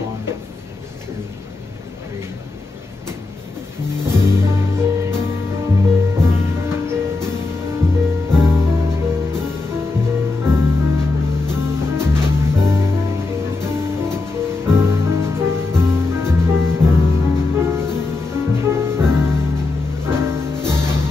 One, two, three.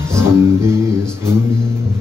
Sunday is gloomy.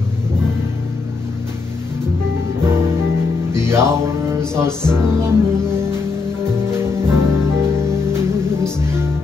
The hours are slumberless.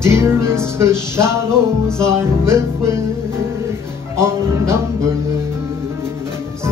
Dearest, the shadows I live with are numberless.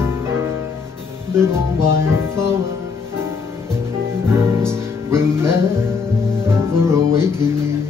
Little white flowers will never awaken you.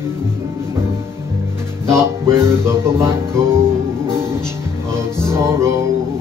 Not where the black coach of sorrow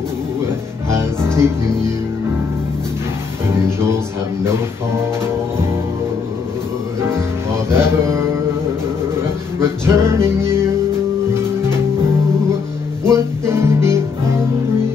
has taken you. Angels have no thought of ever returning you. Would they be angry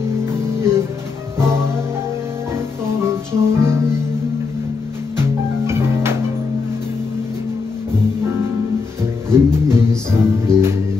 if I thought joining you? Gloomy Sunday. Oh,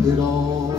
end it all.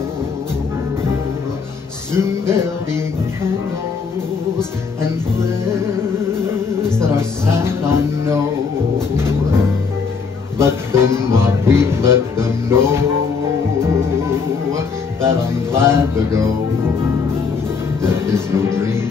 Soon there'll be candles and prayers that are sad, I know. Let them not weep, let them know that I'm glad to go. Death is no dream.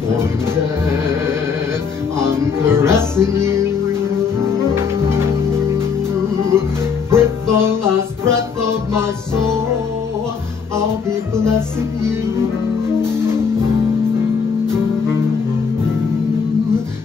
For death, I'm caressing you. My soul, I'll be blessing you.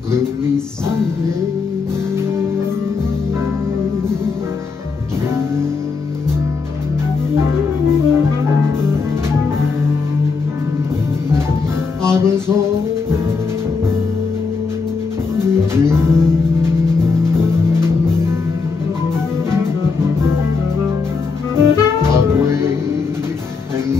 Gloomy Sunday. I was only dreaming.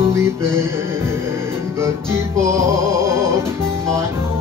Asleep in the deep of my heart.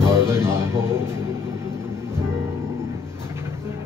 Darling, I hope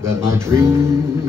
that my dream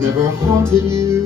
never haunted you.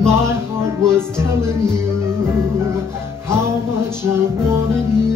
My heart was telling you how much I wanted you.